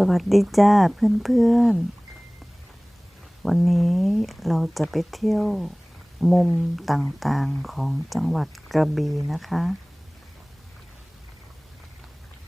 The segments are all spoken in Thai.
สวัสดีจ้าเพื่อนๆ วันนี้เราจะไปเที่ยวมุมต่างๆของจังหวัดกระบี่นะคะ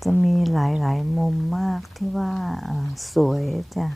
จะมีหลายๆมุมมากที่ว่าสวยจ้ะ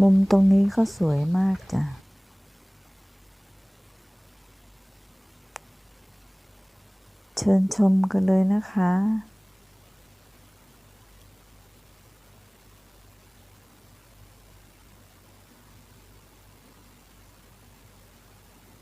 มุมตรงนี้ก็สวยมากจ้ะ ชิญชมกันเลยนะคะ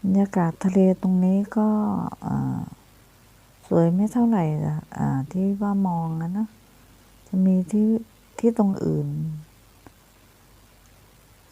บรรยากาศทะเลตรงนี้ก็สวยไม่เท่าไหร่อะที่ว่ามองนะเนอะจะมีที่ที่ตรงอื่น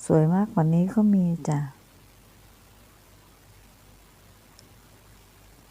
สวยมากกว่านี้ก็มีจ้ะ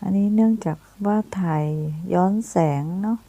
อันนี้เนื่องจากว่าถ่ายย้อนแสงเนาะ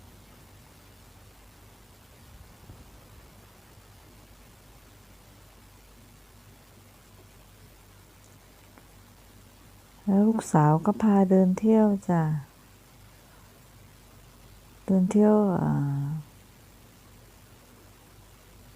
แล้วลูกสาวก็พาเดินเที่ยวจ้ะ เดินเที่ยว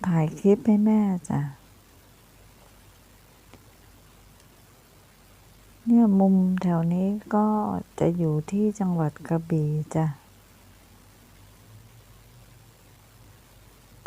ถ่ายคลิปให้แม่จ้ะ เนี่ยมุมแถวนี้ก็จะอยู่ที่จังหวัดกระบี่จ้ะ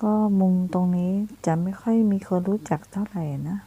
ก็มุมตรงนี้จะไม่ค่อยมีคนรู้จักเท่าไหร่นะ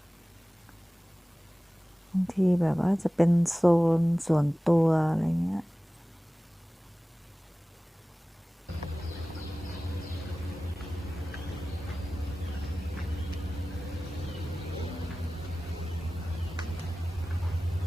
บางทีแบบว่าจะเป็นโซนส่วนตัวอะไรเงี้ย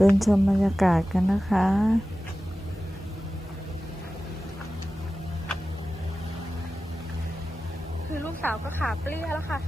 ดินชมบรรยากาศกันนะคะคือลูกสาวก็ขาเปรี้ยแล้วค่ะ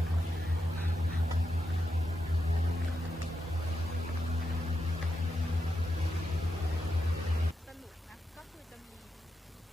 สนุกนะก็คือจะมี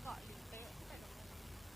เกาะหลิงเป๊ะที่ไปตรงนี้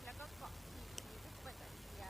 แล้วก็เกาะพีที่ไปจากอินเดีย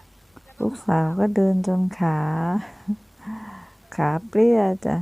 แล้วก็ลูกสาวก็เดินจนขา ขาเปรี้ยจ้ะ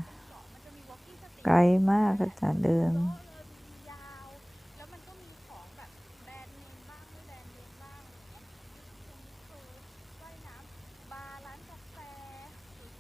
มันจะมี walking stick ไกลมากอาจารย์เดินมียาว แล้วมันก็มีของแบบแบรนด์เนมบ้างไม่แบรนด์เนมบ้างตรงนี้คือว่ายน้ำบาร์ร้านกาแฟ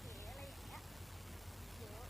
เก๋ๆอะไรอย่างเงี้ยเยอะ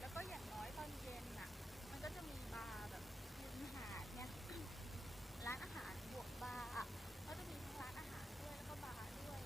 แล้วก็อย่างน้อยตอนเย็นน่ะ มันก็จะมีบาร์แบบริมหาดเนี่ย ร้านอาหารบวกบาร์อะก็จะมีทั้งร้านอาหารด้วยแล้วก็บาร์ด้วย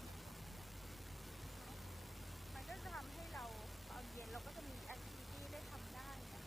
มันก็จะทำให้เราตอนเย็นเราก็จะมีแอคทิวิตี้ได้ทำได้เนี่ย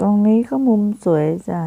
ตรงนี้ก็มุมสวยจ้ะ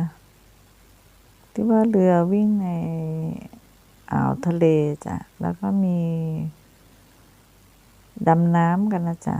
ที่ว่าเรือวิ่งในอ่าวทะเลจ้ะ แล้วก็มีดำน้ำกันนะจ๊ะ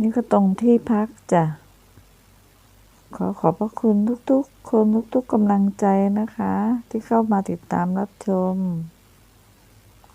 นี่ก็ตรงที่พักจ้ะ ขอขอบพระคุณทุกๆ คนทุกๆกำลังใจนะคะ ที่เข้ามาติดตามรับชม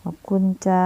ขอบคุณจ้า